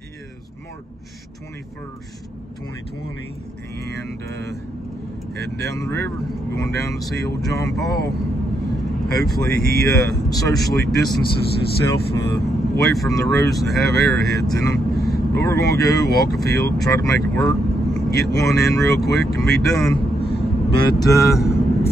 is March 21st, 2020, and uh, heading down the river, going down to see old John Paul. Hopefully, he uh, socially distances himself uh, away from the roads that have arrowheads in them. But we're going to go walk a field, try to make it work, get one in real quick, and be done. But uh,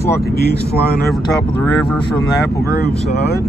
flock of geese flying over top of the river from the Apple Grove side.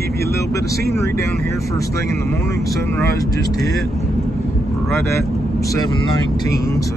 give you a little bit of scenery down here first thing in the morning. Sunrise just hit. Right at 719, so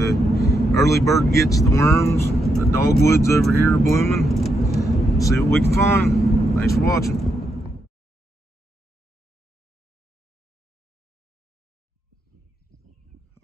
early bird gets the worms. The dogwoods over here are blooming. See what we can find. Thanks for watching.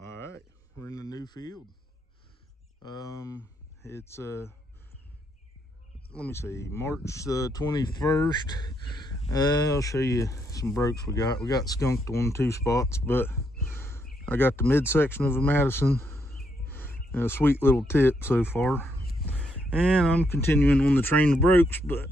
All right, we're in the new field. Um, it's uh, let me see, March uh, 21st. Uh, I'll show you some brokes we got. We got skunked on two spots, but I got the midsection of a Madison. A sweet little tip so far. And I'm continuing on the train of brokes, but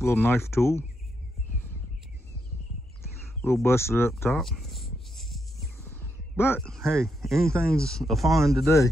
little knife tool. Little busted up top. But hey, anything's a find today.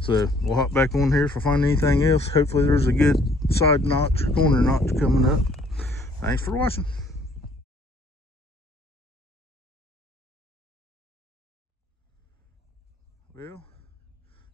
So we'll hop back on here if I find anything else. Hopefully there's a good side notch, corner notch coming up. Thanks for watching. Well,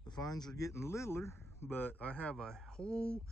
the finds are getting littler, but I have a whole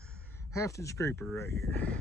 hafted scraper right here.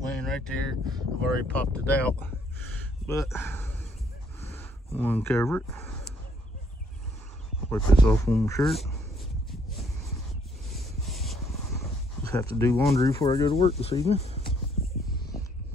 Laying right there. I've already popped it out, but I'll uncover it. Wipe this off on my shirt. Just have to do laundry before I go to work this evening.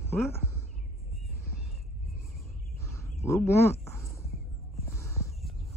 What? A little blunt.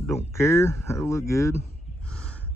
Don't care. That'll look good.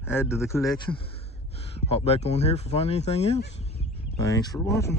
Add to the collection. Hop back on here if I find anything else. Thanks for watching.